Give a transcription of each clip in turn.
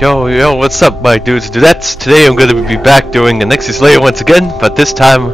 Yo, yo, what's up, my dudes dudettes? Today I'm going to be back doing a Onyxia's Lair once again, but this time...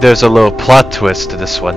There's a little plot twist to this one.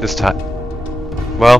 This time. Well...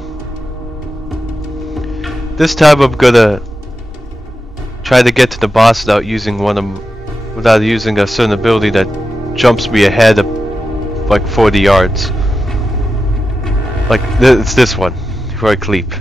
This time I'm gonna... Try to get to the boss without using one of... Without using a certain ability that jumps me ahead of like 40 yards. Like, it's this one, before I cleap.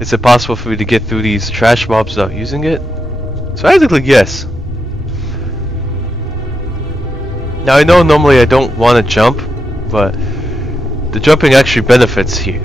Is it possible for me to get through these trash mobs without using it? So I click yes. Now I know normally I don't want to jump, but the jumping actually benefits here.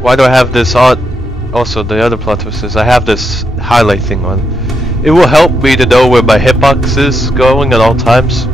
Why do I have this on? Also, the other plot twist is I have this highlight thing on. It will help me to know where my hitbox is going at all times.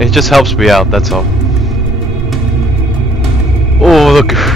It just helps me out, that's all.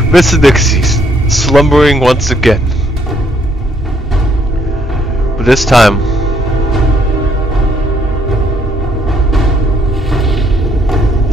Mr. Onyxia's slumbering once again. But this time,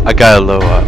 I got a low up.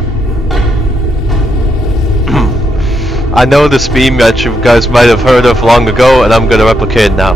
Uh, I know this meme that you guys might have heard of long ago, and I'm gonna replicate it now.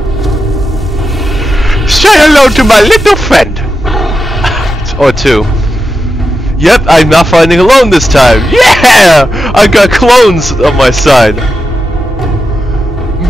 Say hello to my little friend! or two. Yep, I'm not fighting alone this time. Yeah! I got clones on my side.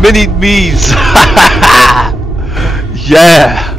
Mini me's. yeah.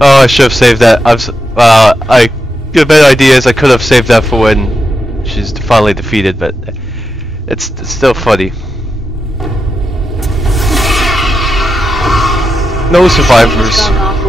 Oh, I should have saved that. I've Uh, I. The better idea is I could have saved that for when she's finally defeated, but it's, it's still funny. No survivors.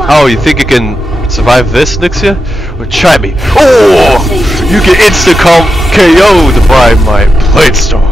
Oh, you think you can survive this, Onyxia? Well, try me. Oh! You get instant KO'd by my Blade Storm.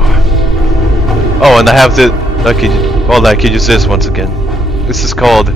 Oh, and I have the... Lucky, well, I can use this once again. This is called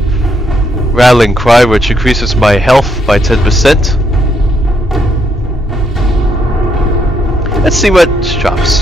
Rallying Cry, which increases my health by 10%. Let's see what drops.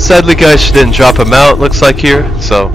Sadly, guys, she didn't drop him out, looks like here, so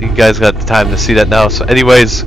you guys got the time to see that now. So anyways,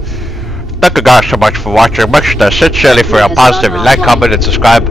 Thank you guys so much for watching. Make sure to sincerely for a positive like, comment, and subscribe.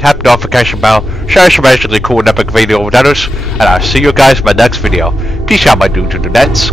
Tap the notification bell. Share some amazingly cool and epic video with others. And I'll see you guys in my next video. Peace out, my dudes and dudettes.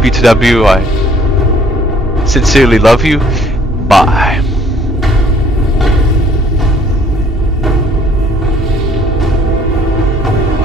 BTW, I sincerely love you. Bye.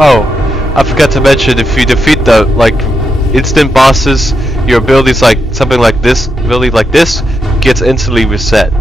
Oh, I forgot to mention if you defeat the like instant bosses your abilities like something like this, ability like this, gets instantly reset.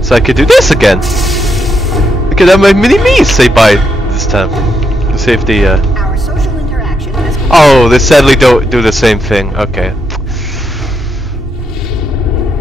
So I could do this again. I could have my mini me say bye this time. To save the uh Oh, they sadly don't do the same thing. Okay.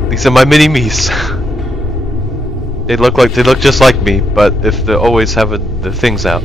These are my mini me's. they look like they look just like me, but if they always have the things out.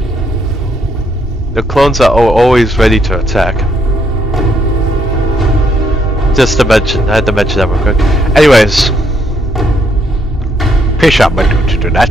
The clones are always ready to attack. Just to mention, I had to mention that real quick. Anyways. Peace out, my dude, to that.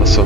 Also,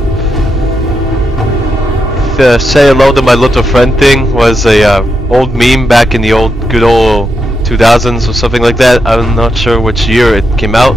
the say hello to my little friend thing was a uh, old meme back in the old, good old 2000s or something like that. I'm not sure which year it came out,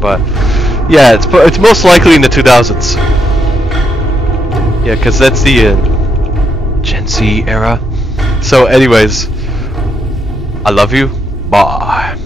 but yeah, it's it's most likely in the 2000s. Yeah, because that's the uh, Gen Z era. So, anyways. I love you. Bye.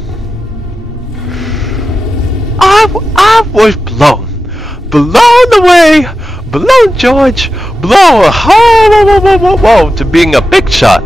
I, I was blown. Blown away. Blown, George. Blown whoa, whoa, whoa, whoa, whoa, to being a big shot.